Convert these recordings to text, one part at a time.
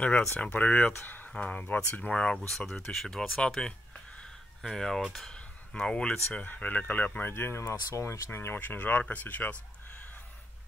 Ребят, всем привет! 27 а, августа 2020. Я вот на улице. Великолепный день у нас, солнечный, не очень жарко сейчас.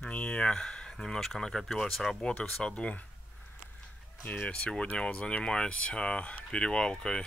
И немножко накопилось работы в саду. И сегодня вот занимаюсь а, перевалкой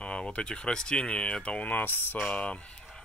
а, вот этих растений. Это у нас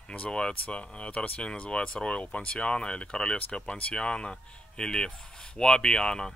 называется, это растение называется Royal Pansiana или Королевская Пансиана или Флабиана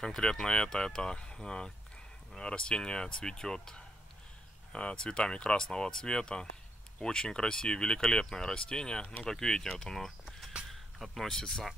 конкретно это, это а, растение цветет а, цветами красного цвета. Очень красивое, великолепное растение. Ну, как видите, вот оно относится,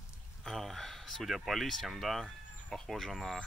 судя по листьям, да, похоже на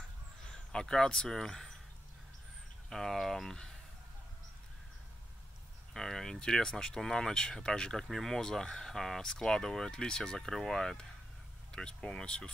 акацию. Интересно, что на ночь, так же как мимоза, складывает листья, закрывает то есть полностью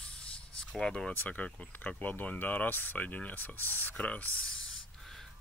складывается как вот как ладонь, да, раз соединяется, с, с,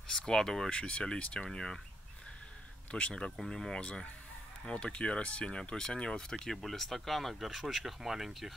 складывающиеся листья у нее, точно как у мимозы. Вот такие растения, то есть они вот в таких были стаканах, горшочках маленьких,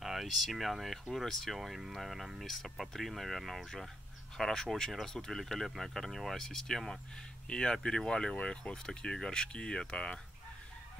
а, из семян я их вырастил, им, наверное, месяца по три, наверное, уже хорошо очень растут, великолепная корневая система. И я переваливаю их вот в такие горшки, это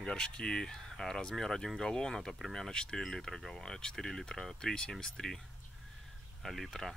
горшки а, размер 1 галлон, это примерно 4 литра, 4 литра, 3,73 литра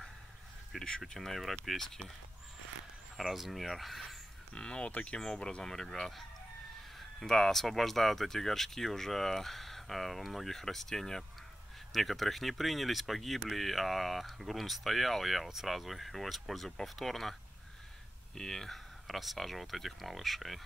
в пересчете на европейский размер. Ну, вот таким образом, ребят. Да, освобождают эти горшки уже э, во многих растениях. Некоторых не принялись, погибли, а грунт стоял. Я вот сразу его использую повторно и рассаживаю вот этих малышей.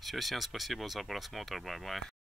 Все, всем спасибо за просмотр, bye-bye.